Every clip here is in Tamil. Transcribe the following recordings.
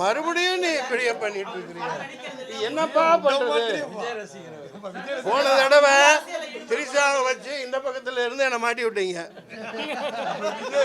மறுபடியும் நீ இப்படியே பண்ணிட்டு இருக்கிறீங்க. நீ என்னப்பா பண்றது? போன தடவை திரிசாவை வச்சு இந்த பக்கத்துல இருந்து என்னை மாட்டி விட்டீங்க.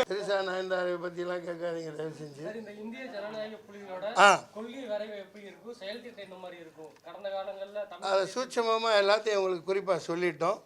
திரிசா நயன்தாரை பத்தி எல்லாம் கேட்காதீங்க தயவு செஞ்சு சார் இந்த இந்திய ஜனநாயக புலிகளோட ஆ. கொள்கை வரைவு எப்படி இருக்கும்? செயல் திட்டம் இந்த மாதிரி இருக்கும்? கடந்த காலங்கள்ல அதை சூட்சமமாக எல்லாத்தையும் உங்களுக்கு குறிப்பாக சொல்லிட்டோம்.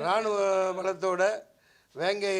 இராணுவ பலத்தோட வேங்கை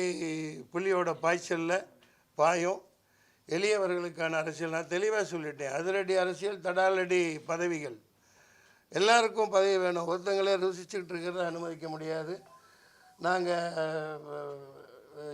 புலியோட பாய்ச்சலில் பாயும். எளியவர்களுக்கான அரசியல். நான் தெளிவாக சொல்லிட்டேன். அதிரடி அரசியல் தடாலடி பதவிகள். எல்லாருக்கும் பதவி வேணும். ஒருத்தங்களே ருசிச்சுக்கிட்டு இருக்கிறத அனுமதிக்க முடியாது. நாங்கள்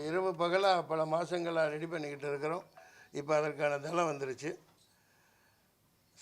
இரவு பகலாக பல மாதங்களாக ரெடி பண்ணிக்கிட்டு இருக்கிறோம். இப்போ அதற்கான தளம் வந்துருச்சு.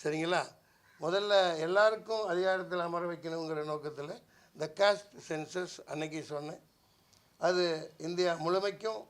சரிங்களா? முதல்ல எல்லாருக்கும் அதிகாரத்தில் அமர வைக்கணுங்கிற நோக்கத்தில் இந்த காஸ்ட் சென்சஸ் அன்னைக்கு சொன்னேன். அது இந்தியா முழுமைக்கும்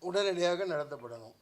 உடனடியாக நடத்தப்படணும்.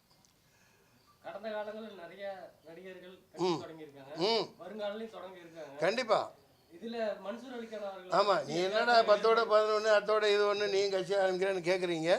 கடந்த காலங்களில் நிறைய நடிகர்கள் தொடங்கியிருக்காங்க. ம். வருங்காலையும் தொடங்கி இருக்காங்க கண்டிப்பாக இதுல மன்சூர் அலிகான் அவர்கள் ஆமாம் நீ என்னடா பத்தோட பதினொன்று அத்தோட இது ஒன்று நீ கட்சி ஆரம்பிக்கிறேன்னு கேட்குறீங்க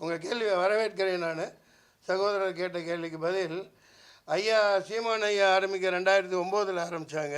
உங்கள் கேள்வியை வரவேற்கிறேன் நான். சகோதரர் கேட்ட கேள்விக்கு பதில் ஐயா சீமான் ஐயா ஆரம்பிக்க ரெண்டாயிரத்தி ஒம்போதில் ஆரம்பித்தாங்க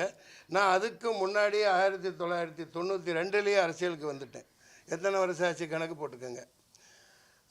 நான் அதுக்கு முன்னாடி ஆயிரத்தி தொள்ளாயிரத்தி தொண்ணூற்றி ரெண்டுலேயே அரசியலுக்கு வந்துட்டேன். எத்தனை வருஷம் ஆச்சு கணக்கு போட்டுக்கோங்க.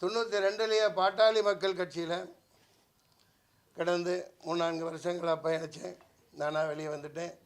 தொண்ணூற்றி ரெண்டுலேயே பாட்டாளி மக்கள் கட்சியில் கடந்து மூணு நான்கு வருஷங்களாக பயணித்தேன். நானாக வெளியே வந்துட்டேன்.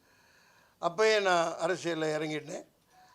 அப்போயே நான் அரசியலில் இறங்கிட்டேன்.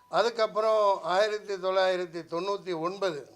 அதுக்கப்புறம் ஆயிரத்தி தொள்ளாயிரத்தி தொண்ணூற்றி ஒன்பது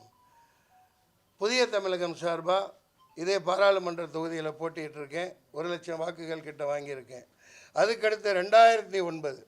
புதிய தமிழகம் சார்பாக இதே பாராளுமன்ற தொகுதியில் போட்டிட்டு இருக்கேன். ஒரு லட்சம் வாக்குகள் கிட்ட வாங்கியிருக்கேன். அதுக்கடுத்து ரெண்டாயிரத்தி ஒன்பது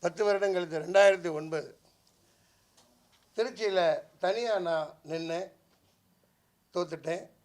பத்து வருடம் கழித்து ரெண்டாயிரத்தி ஒன்பது திருச்சியில் தனியாக நான் நின்று தோத்துட்டேன்.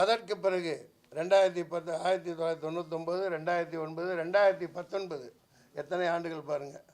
அதற்கு பிறகு ரெண்டாயிரத்தி பத்து ஆயிரத்தி தொள்ளாயிரத்தி தொண்ணூத்தொம்பது ரெண்டாயிரத்தி ஒன்பது ரெண்டாயிரத்தி பத்தொன்பது. எத்தனை ஆண்டுகள் பாருங்கள்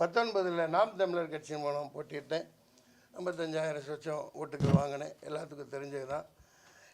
பத்தொன்பதில் நாம் தமிழர் கட்சியின் மூலம் போட்டியிட்டேன். ஐம்பத்தஞ்சாயிரம் சொச்சம் ஓட்டுகள் வாங்கினேன். எல்லாத்துக்கும் தெரிஞ்சது தான்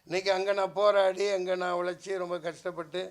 இன்றைக்கி அங்கே நான் போராடி அங்கே நான் உழைச்சி ரொம்ப கஷ்டப்பட்டு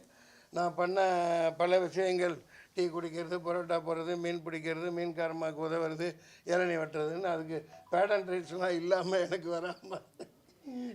நான் பண்ண பல விஷயங்கள் டீ குடிக்கிறது பரோட்டா போடுறது மீன் பிடிக்கிறது மீன்காரமாக உதவுறது இளநி வெட்டுறதுன்னு அதுக்கு பேட்டன் ரைட்ஸ்லாம் இல்லாமல் எனக்கு வராமல்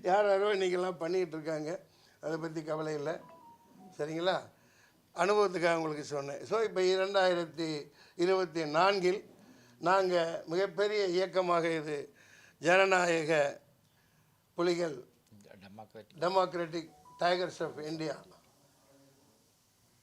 யார் யாரோ இன்றைக்கெல்லாம் பண்ணிகிட்டு இருக்காங்க அதை பற்றி கவலை இல்லை. சரிங்களா? அனுபவத்துக்காக உங்களுக்கு சொன்னேன். ஸோ இப்போ இரண்டாயிரத்தி இருபத்தி நான்கில் நாங்கள் மிகப்பெரிய இயக்கமாக இது ஜனநாயக புலிகள் டெமோக்ராட்டிக் டைகர்ஸ் ஆஃப் இந்தியா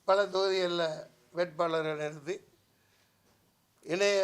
பல தொகுதிகளில் வேட்பாளரை நிறுத்தி இணைய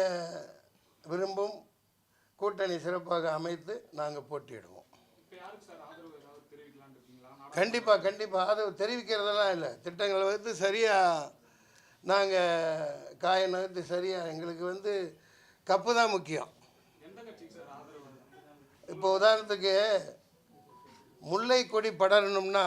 விரும்பும் கூட்டணி சிறப்பாக அமைத்து நாங்கள் போட்டியிடுவோம். கண்டிப்பாக கண்டிப்பாக ஆதரவு தெரிவிக்கிறதெல்லாம் இல்லை. திட்டங்களை வந்து சரியாக நாங்கள் காய நகர்த்து சரியாக எங்களுக்கு வந்து கப்பு தான் முக்கியம். இப்போ உதாரணத்துக்கு முல்லை கொடி படரணும்னா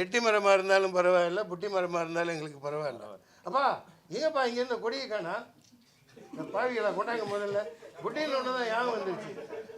எட்டி மரமாக இருந்தாலும் பரவாயில்ல புட்டி மரமாக இருந்தாலும் எங்களுக்கு பரவாயில்ல. அப்பா ஏங்கப்பா இங்கேருந்து கொடியை காணா. இந்த பாவிகளா கொண்டாங்க முதல்ல. குட்டியில் ஒன்று தான் ஞாபகம் வந்துருச்சு.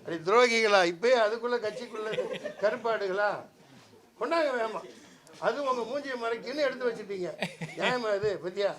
அப்படி துரோகிகளா? இப்பயே அதுக்குள்ளே கட்சிக்குள்ளே கருப்பாடுகளா? கொண்டாங்க வேமா அது உங்கள் மூஞ்சியை மறைக்குன்னு எடுத்து வச்சுட்டீங்க. நியாயமா இது பத்தியா?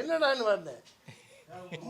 என்னடான்னு வந்தேன்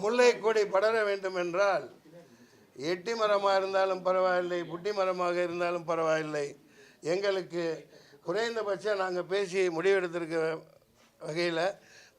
முல்லை கொடி படர வேண்டும் என்றால் எட்டி மரமாக இருந்தாலும் பரவாயில்லை புட்டி மரமாக இருந்தாலும் பரவாயில்லை. எங்களுக்கு குறைந்தபட்சம் நாங்கள் பேசி முடிவெடுத்திருக்க வகையில்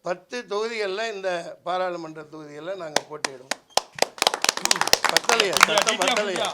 பத்து தொகுதிகளில் இந்த பாராளுமன்ற தொகுதிகளில் நாங்கள் போட்டியிடுவோம். பத்தலையா சட்டம் பத்தலையா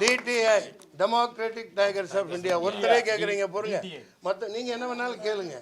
DTI democratic tigers of India ஒருத்தரே கேட்குறீங்க பொறுங்க. மற்ற நீங்கள் என்ன வேணாலும் கேளுங்க.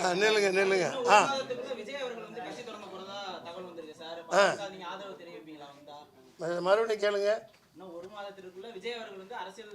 ஆ நில்லுங்க நில்லுங்க. ஆ. மாதத்துக்குள்ள விஜய் அவர்கள் வந்து கட்சி தொடங்க போறதா தகவல் வந்திருக்கு சார். பாஜக நீங்க ஆதரவு தெரிவிப்பீங்களா வந்தா ம- மறுபடியும் கேளுங்க. இன்னும் ஒரு மாதத்திற்குள்ள விஜய் அவர்கள் வந்து அரசியல்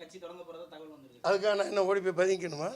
கட்சி தொடங்க போறதா தகவல் வந்திருக்கு. அதுக்காக நான் என்ன ஓடி போய் பதிக்கணுமா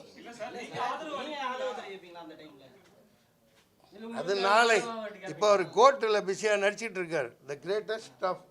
நீங்க ஆதரவு தெரிவிப்பீங்களா அந்த டைம்ல இதுல அது நாளை இப்போ அவர் கோர்ட்டில் பிஸியாக நடிச்சிட்டு இருக்கார். The greatest of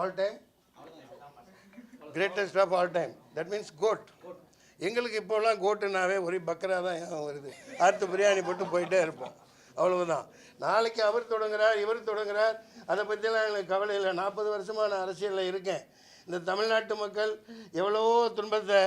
all time greatest of all time that means goat எங்களுக்கு இப்போல்லாம் கோட்டுனாவே ஒரே பக்கரா தான் ஞாபகம் வருது? அடுத்து பிரியாணி போட்டு போயிட்டே இருப்போம். அவ்வளவுதான். நாளைக்கு அவர் தொடங்குறார் இவர் தொடங்குறார். அதை பற்றிலாம் எனக்கு கவலை இல்லை. நாற்பது வருஷமாக நான் அரசியலில் இருக்கேன். இந்த தமிழ்நாட்டு மக்கள் எவ்வளவோ துன்பத்தை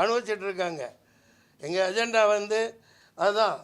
அனுபவிச்சிட்டு இருக்காங்க. எங்கள் அஜெண்டா வந்து அதுதான்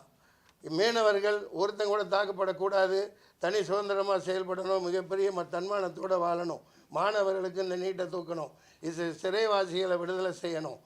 மீனவர்கள் ஒருத்தங்க கூட தாக்கப்படக்கூடாது தனி சுதந்திரமாக செயல்படணும் மிகப்பெரிய ம தன்மானத்தோடு வாழணும். மாணவர்களுக்கு இந்த நீட்டை தூக்கணும். இது சிறைவாசிகளை விடுதலை செய்யணும்.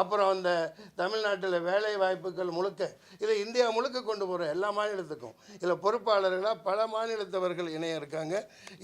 அப்புறம் அந்த தமிழ்நாட்டில் வேலை வாய்ப்புகள் முழுக்க இதை இந்தியா முழுக்க கொண்டு போகிறோம் எல்லா மாநிலத்துக்கும். இதில் பொறுப்பாளர்களாக பல மாநிலத்தவர்கள் இணையம் இருக்காங்க.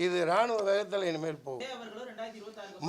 இது இராணுவ வேகத்தில் இனிமேல் போகும்.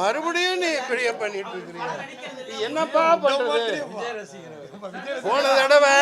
மறுபடியும் நீ இப்படியே பண்ணிட்டு இருக்கிறீங்க. என்னப்பா பண்றது? போன தடவை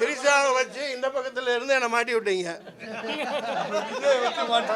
திரிசாவை வச்சு இந்த பக்கத்துல இருந்து என்னை மாட்டி விட்டீங்க.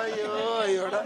ஐயோ ஐயோடா.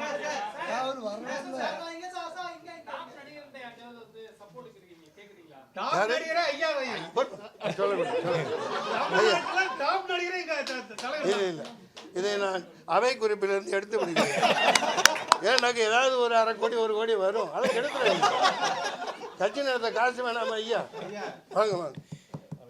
இதை நான் அவை குறிப்பிலிருந்து எடுத்து விடுகிறேன். ஏன்னாக்க ஏதாவது ஒரு அரை கோடி ஒரு கோடி வரும். அதை எடுத்துருவேன் கட்சி நடத்த காசு வேணாமா ஐயா. வாங்க வாங்க.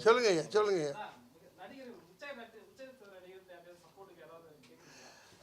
சொல்லுங்க ஐயா சொல்லுங்க ஐயா.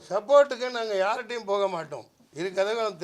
சப்போர்ட்டுக்கு நாங்கள் யார்கிட்டையும் போக மாட்டோம். இரு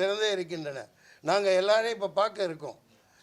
திறந்தே இருக்கின்றன. நாங்கள் எல்லாரையும் இப்போ பார்க்க இருக்கோம்.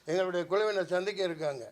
எங்களுடைய குழுவினர் சந்திக்க இருக்காங்க.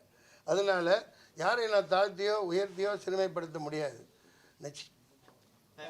அதனால யாரையும் நான் தாழ்த்தியோ உயர்த்தியோ சிறுமைப்படுத்த முடியாது. நெக்ஸ்ட்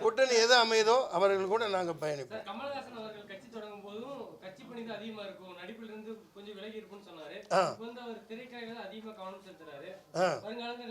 கூட்டணி எது அமையுதோ அவர்கள் கூட நாங்கள் பயணிப்போம். கமலஹாசன் அவர்கள் கட்சி தொடங்கும் போதும் கட்சி பணி தான் அதிகமா இருக்கும். நடிப்புல இருந்து கொஞ்சம் விலகி இருக்கும்னு சொன்னாரு. வந்து அவர் திரைக்கலையில தான் அதிகமா கவனம் செலுத்துறாரு.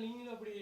நீங்களும் அப்படி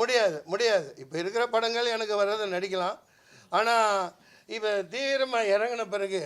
முடியாது முடியாது. இப்போ இருக்கிற படங்கள் எனக்கு வர்றதை நடிக்கலாம். ஆனால் இப்போ தீவிரமாக இறங்கின பிறகு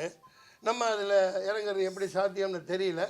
நம்ம அதில் இறங்குறது எப்படி சாத்தியம்னு தெரியல.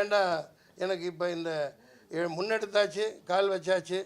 ஏண்டா எனக்கு இப்போ இந்த முன்னெடுத்தாச்சு கால் வச்சாச்சு.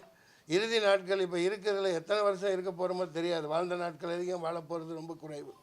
இறுதி நாட்கள் இப்போ இருக்கிறதுல எத்தனை வருஷம் இருக்க போகிறோமோ தெரியாது. வாழ்ந்த நாட்கள் அதிகம் வாழ போகிறது ரொம்ப குறைவு.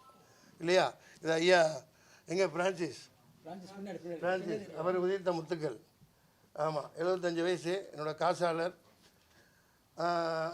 இல்லையா? இது ஐயா எங்கே பிரான்சிஸ்? பிரான்சிஸ் அவர் உதித்த முத்துக்கள். ஆமாம் எழுபத்தஞ்சு வயசு என்னோட காசாளர்.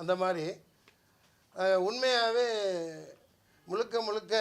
அந்த மாதிரி. உண்மையாகவே முழுக்க முழுக்க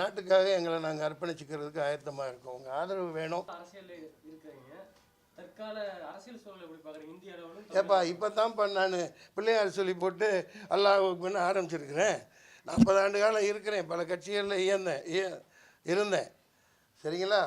நாட்டுக்காக எங்களை நாங்கள் அர்ப்பணிச்சுக்கிறதுக்கு ஆயத்தமாக இருக்கோம். உங்கள் ஆதரவு வேணும். தற்கால அரசியல் சூழல் எப்படி பாக்குறீங்க இந்திய அளவிலும் ஏப்பா இப்போ தான்ப்பா நான் பிள்ளையார் சொல்லி போட்டு அல்லாஹுக்கு முன்ன ஆரம்பிச்சிருக்கிறேன். நாற்பது ஆண்டு காலம் இருக்கிறேன். பல கட்சிகளில் இயந்தேன் இய- இருந்தேன். சரிங்களா?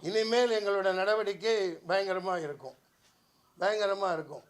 இனிமேல் எங்களோட நடவடிக்கை பயங்கரமாக இருக்கும். பயங்கரமாக இருக்கும்.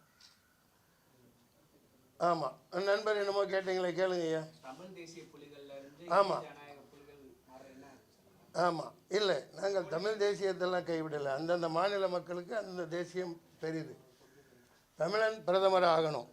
ஆமாம் நண்பர் என்னமோ கேட்டீங்களே கேளுங்க ஐயா. தமிழ் தேசிய புலிகள்ல இருந்து ஆமா. ஜனநாயக புலிகள் மாற என்ன ஆமாம் இல்லை நாங்கள் தமிழ் தேசியத்தெல்லாம் கைவிடலை. அந்தந்த மாநில மக்களுக்கு அந்தந்த தேசியம் பெரிது. தமிழன் பிரதமர் ஆகணும்.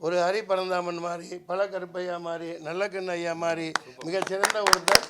ஒரு ஹரி பரந்தாமன் மாதிரி பல கருப்பையா மாதிரி நல்லக்கண்ண ஐயா மாதிரி மிகச்சிறந்த ஒருத்தர்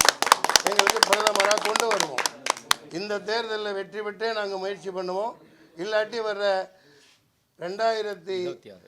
எங்களுக்கு பிரதமராக கொண்டு வருவோம். இந்த தேர்தலில் வெற்றி பெற்றே நாங்கள் முயற்சி பண்ணுவோம். இல்லாட்டி வர்ற ரெண்டாயிரத்தி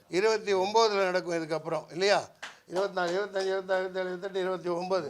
இருபத்தி ஒம்போதில் நடக்கும் இதுக்கப்புறம் இல்லையா? இருபத்தி நாலு இருபத்தஞ்சி இருபத்தாறு இருபத்தேழு இருபத்தெட்டு இருபத்தி ஒம்பது.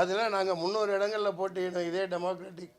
அதில் நாங்கள் முந்நூறு இடங்களில் போட்டியிடும் இதே democratic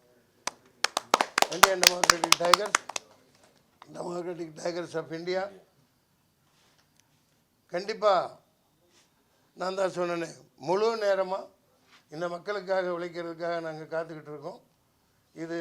Indian democratic tigers democratic tigers of India கண்டிப்பாக நான் தான் சொன்னேனே முழு நேரமாக இந்த மக்களுக்காக உழைக்கிறதுக்காக நாங்கள் காத்துக்கிட்டு இருக்கோம். இது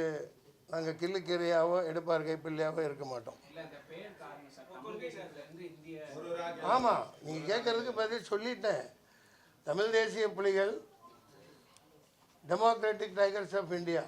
நாங்கள் கிள்ளுக்கீரையாவோ எடுப்பார் கைப்பிள்ளையாவோ இருக்க மாட்டோம். ஆமாம் நீங்கள் கேட்கறதுக்கு பதில் சொல்லிட்டேன். தமிழ் தேசிய புலிகள் டெமோக்ராட்டிக் டைகர்ஸ் ஆஃப் இந்தியா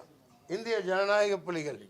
இந்திய ஜனநாயக புலிகள்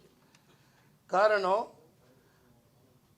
காரணம்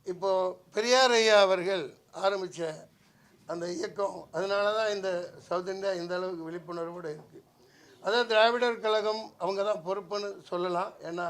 இப்போது பெரியார் ஐயா அவர்கள் ஆரம்பித்த அந்த இயக்கம் அதனால தான் இந்த சவுத் இந்தியா இந்த அளவுக்கு விழிப்புணர்வோடு இருக்குது அதான் திராவிடர் கழகம் அவங்க தான் பொறுப்புன்னு சொல்லலாம். ஏன்னா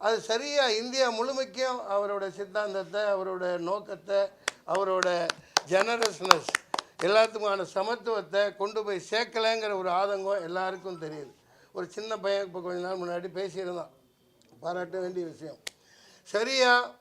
அது சரியாக இந்தியா முழுமைக்கும் அவரோட சித்தாந்தத்தை அவரோட நோக்கத்தை அவரோட ஜெனரஸ்னஸ் எல்லாத்துக்குமான சமத்துவத்தை கொண்டு போய் சேர்க்கலைங்கிற ஒரு ஆதங்கம் எல்லாருக்கும் தெரியுது. ஒரு சின்ன பையன் இப்போ கொஞ்ச நாள் முன்னாடி பேசியிருந்தான். பாராட்ட வேண்டிய விஷயம். சரியாக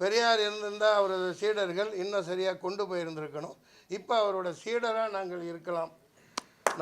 பெரியார் இருந்திருந்தால் அவரது சீடர்கள் இன்னும் சரியாக கொண்டு போயிருந்திருக்கணும். இப்போ அவரோட சீடராக நாங்கள் இருக்கலாம்.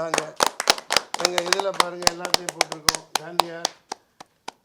நாங்கள் எங்கள் இதில் பாருங்கள் எல்லாத்தையும் போட்டிருக்கோம். காந்தியார்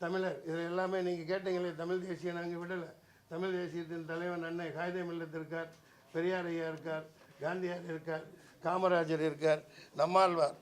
தமிழர் இதில் எல்லாமே நீங்கள் கேட்டீங்களே தமிழ் தேசியம் நாங்கள் விடலை. தமிழ் தேசியத்தின் தலைவன் அன்னை காகிதம் இல்லத்து இருக்கார் பெரியார் ஐயா இருக்கார். காந்தியார் இருக்கார் காமராஜர் இருக்கார் நம்மாழ்வார்.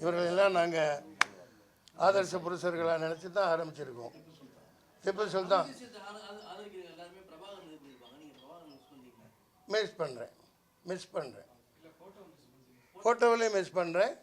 இவர்கள் எல்லாம் நாங்கள் ஆதர்ச புருஷர்களாக நினச்சி தான் ஆரம்பிச்சிருக்கோம். திப்பு சுல்தான் மிஸ் பண்ணுறேன் மிஸ் பண்ணுறேன் ஃபோட்டோவிலையும் மிஸ் பண்ணுறேன்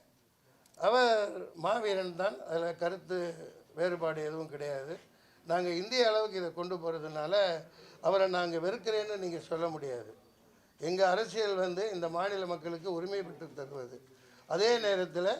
அவர் மாவீரன் தான் அதில் கருத்து வேறுபாடு எதுவும் கிடையாது. நாங்கள் இந்திய அளவுக்கு இதை கொண்டு போகிறதுனால அவரை நாங்கள் வெறுக்கிறேன்னு நீங்கள் சொல்ல முடியாது. எங்கள் அரசியல் வந்து இந்த மாநில மக்களுக்கு உரிமை பெற்று தருவது. அதே நேரத்தில்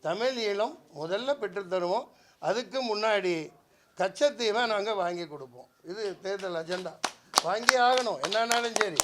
தமிழ் ஈழம் முதல்ல பெற்றுத்தருவோம் அதுக்கு முன்னாடி கச்சத்தீவை நாங்கள் வாங்கி கொடுப்போம். இது தேர்தல் அஜெண்டா. வாங்கி ஆகணும். என்னன்னாலும் சரி.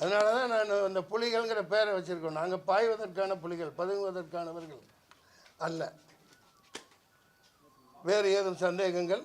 அதனால தான் நான் அந்த புலிகள்ங்கிற பேரை வச்சுருக்கோம். நாங்கள் பாய்வதற்கான புலிகள் பதுங்குவதற்கானவர்கள் அல்ல. வேறு ஏதும் சந்தேகங்கள்?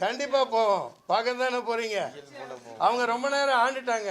கண்டிப்பாக போவோம். பார்க்க தானே போகிறீங்க அவங்க ரொம்ப நேரம் ஆண்டுட்டாங்க.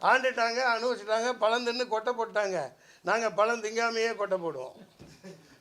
ஆண்டுட்டாங்க அனுபவிச்சிட்டாங்க பழம் தின்னு கொட்டை போட்டாங்க நாங்கள் பழம் திங்காமையே கொட்டை போடுவோம்.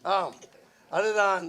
ஆம். அதுதான்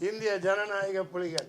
இந்திய ஜனநாயக புலிகள்.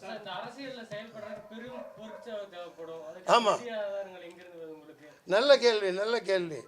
சார் இந்த அரசியல்ல செயல்படுறதுக்கு பெரும் பொருட்செலவு தேவைப்படும். ஆமா. அதுக்கு நிதி ஆதாரங்கள் எங்கிருந்து வருது உங்களுக்கு? நல்ல கேள்வி நல்ல கேள்வி.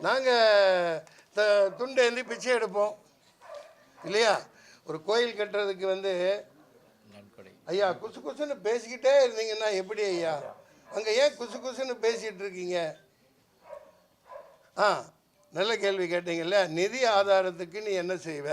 நாங்கள் துண்டேந்தி பிச்சை எடுப்போம். இல்லையா? ஒரு கோயில் கட்டுறதுக்கு வந்து ஐயா குசு குசுன்னு பேசிக்கிட்டே இருந்தீங்கன்னா எப்படி ஐயா? அங்கே ஏன் குசு குசுன்னு பேசிகிட்டு இருக்கீங்க? ஆ நல்ல கேள்வி கேட்டீங்கல்ல. நிதி ஆதாரத்துக்கு நீ என்ன செய்வ?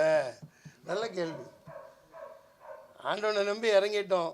நல்ல கேள்வி. ஆண்டவனை நம்பி இறங்கிட்டோம்.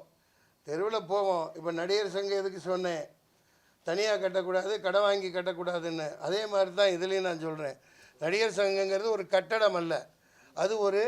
தெருவில் போவோம். இப்போ நடிகர் சங்கம் எதுக்கு சொன்னேன்? தனியாக கட்டக்கூடாது கடை வாங்கி கட்டக்கூடாதுன்னு. அதே மாதிரி தான் இதுலேயும் நான் சொல்கிறேன் நடிகர் சங்கங்கிறது ஒரு கட்டடம் அல்ல. அது ஒரு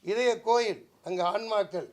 இதய கோயில். அங்கே ஆன்மாக்கள்.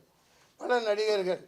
பல நடிகர்கள்.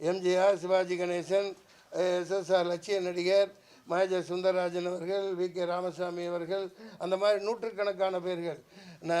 எம்ஜிஆர் சிவாஜி கணேசன் எஸ்எஸ்ஆர் லட்சிய நடிகர் மகேஜ சுந்தரராஜன் அவர்கள் வி கே ராமசாமி அவர்கள் அந்த மாதிரி நூற்றுக்கணக்கான பேர்கள். ந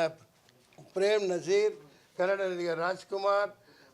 பிரேம் நசீர் கன்னட நடிகர் ராஜ்குமார்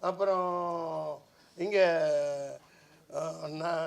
அப்புறம் இங்கே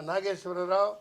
நாகேஸ்வர ராவ்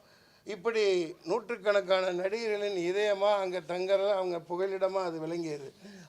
இப்படி நூற்றுக்கணக்கான நடிகர்களின் இதயமாக அங்கே தங்குறது அவங்க புகலிடமாக அது விளங்கியது.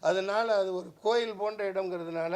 அதனால் அது ஒரு கோயில் போன்ற இடங்கிறதுனால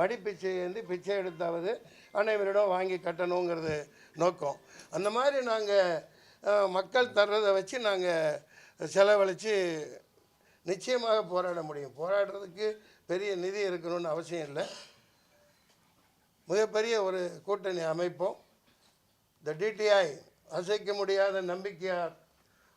மடிப்பிச்சை வந்து பிச்சை எடுத்தாவது அனைவரிடம் வாங்கி கட்டணுங்கிறது நோக்கம். அந்த மாதிரி நாங்கள் மக்கள் தர்றதை வச்சு நாங்கள் செலவழித்து நிச்சயமாக போராட முடியும். போராடுறதுக்கு பெரிய நிதி இருக்கணும்னு அவசியம் இல்லை. மிகப்பெரிய ஒரு கூட்டணி அமைப்போம். த டிடிஐ அசைக்க முடியாத நம்பிக்கையார்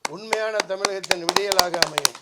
உண்மையான தமிழகத்தின் விடியலாக அமையும்.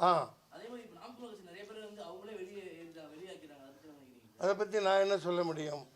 ஆ. அதே பற்றி நான் என்ன சொல்ல முடியும்?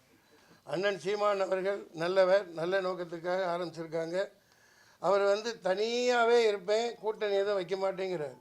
அண்ணன் சீமான் அவர்கள் நல்லவர் நல்ல நோக்கத்துக்காக ஆரம்பிச்சிருக்காங்க. அவர் வந்து தனியாகவே இருப்பேன் கூட்டணி எதுவும் வைக்க மாட்டேங்கிறார்.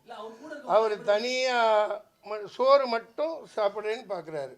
அவர் தனியாக சோறு மட்டும் சாப்பிட்றேன்னு பார்க்குறாரு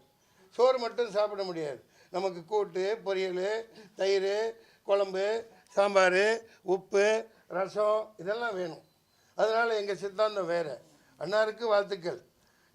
சோறு மட்டும் சாப்பிட முடியாது. நமக்கு கூட்டு பொரியல் தயிர் குழம்பு சாம்பார் உப்பு ரசம் இதெல்லாம் வேணும். அதனால் எங்கள் சித்தாந்தம் வேறு. அன்னாருக்கு வாழ்த்துக்கள்.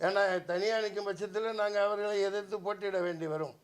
ஏன்னா தனியாக நிற்கும் பட்சத்தில் நாங்கள் அவர்களை எதிர்த்து போட்டியிட வேண்டி வரும்.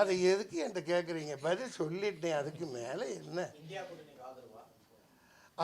அதை எதுக்கு என்கிட்ட கேட்குறீங்க பதில் சொல்லிட்டேன். அதுக்கு மேலே என்ன?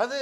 அது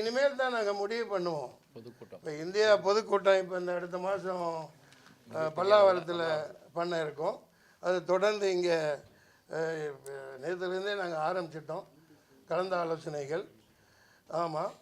இனிமேல் தான் நாங்கள் முடிவு பண்ணுவோம். இப்போ இந்தியா பொதுக்கூட்டம் இப்போ இந்த அடுத்த மாதம் பல்லாவரத்தில் பண்ண இருக்கோம். அது தொடர்ந்து இங்கே நேற்றுலேருந்தே நாங்கள் ஆரம்பிச்சிட்டோம். கலந்த ஆலோசனைகள். ஆமாம்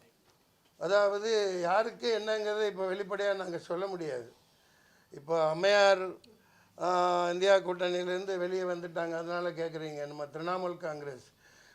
அதாவது யாருக்கு என்னங்கிறத இப்போ வெளிப்படையாக நாங்கள் சொல்ல முடியாது. இப்போ அம்மையார் இந்தியா கூட்டணியிலேருந்து வெளியே வந்துட்டாங்க. அதனால கேட்குறீங்க நம்ம திரிணாமுல் காங்கிரஸ்.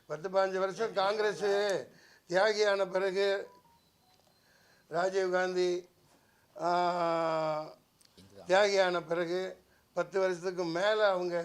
பத்து பாஞ்சு வருஷம் காங்கிரஸ் தியாகியான பிறகு ராஜீவ் காந்தி ஆஹ், தியாகியான பிறகு பத்து வருஷத்துக்கு மேலே அவங்க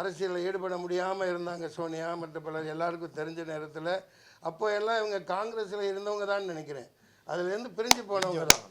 அரசியலில் ஈடுபட முடியாமல் இருந்தாங்க சோனியா மற்ற பலர் எல்லாருக்கும் தெரிஞ்ச நேரத்தில். அப்போ எல்லாம் இவங்க காங்கிரஸில் இருந்தவங்க தான் நினைக்கிறேன். அதுலேருந்து பிரிஞ்சு போனவங்க தான்.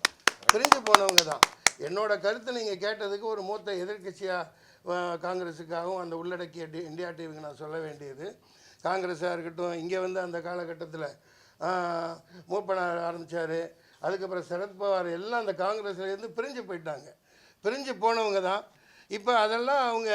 பிரிஞ்சு போனவங்க தான். என்னோட கருத்து நீங்கள் கேட்டதுக்கு ஒரு மூத்த எதிர்க்கட்சியாக காங்கிரஸுக்காகவும் அந்த உள்ளடக்கிய டி இந்தியா டிவிக்கு நான் சொல்ல வேண்டியது. காங்கிரஸாக இருக்கட்டும் இங்கே வந்து அந்த காலகட்டத்தில் மூப்பனார் ஆரம்பித்தார் அதுக்கப்புறம் சரத்பவார் எல்லாம் அந்த காங்கிரஸ்லேருந்து பிரிஞ்சு போயிட்டாங்க. பிரிஞ்சு போனவங்க தான். இப்போ அதெல்லாம் அவங்க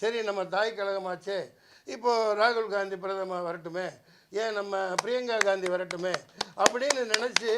சரி நம்ம தாய் கழகமாச்சே இப்போது ராகுல் காந்தி பிரதமர் வரட்டுமே. ஏன் நம்ம பிரியங்கா காந்தி வரட்டுமே? அப்படின்னு நினச்சி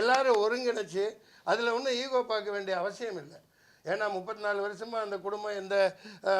எல்லாரும் ஒருங்கிணைச்சு அதில் ஒன்றும் ஈகோ பார்க்க வேண்டிய அவசியம் இல்லை. ஏன்னா முப்பத்தி நாலு வருஷமாக அந்த குடும்பம் எந்த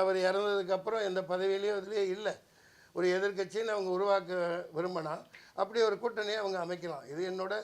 அவர் இறந்ததுக்கப்புறம் எந்த பதவியிலையும் இதுலேயே இல்லை. ஒரு எதிர்க்கட்சின்னு அவங்க உருவாக்க விரும்பினா அப்படி ஒரு கூட்டணியை அவங்க அமைக்கலாம். இது என்னோட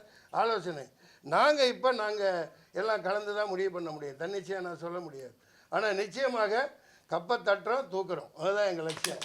ஆலோசனை. நாங்கள் இப்போ நாங்கள் எல்லாம் கலந்து தான் முடிவு பண்ண முடியும். தன்னிச்சையாக நான் சொல்ல முடியாது. ஆனால் நிச்சயமாக கப்பை தட்டுறோம் தூக்குறோம். அதுதான் எங்கள் லட்சியம்.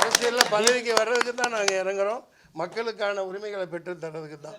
அரசியலில் பதவிக்கு வர்றதுக்கு தான் நாங்கள் இறங்குறோம். மக்களுக்கான உரிமைகளை பெற்று தர்றதுக்கு தான்